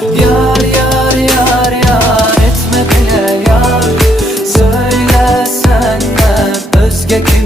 Yar yar yar yar etme bile yar Söyle senden özge?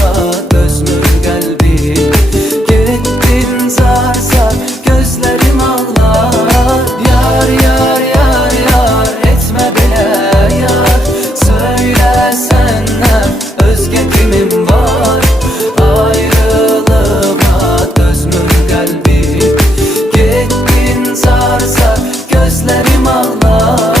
gözlerim ağlar.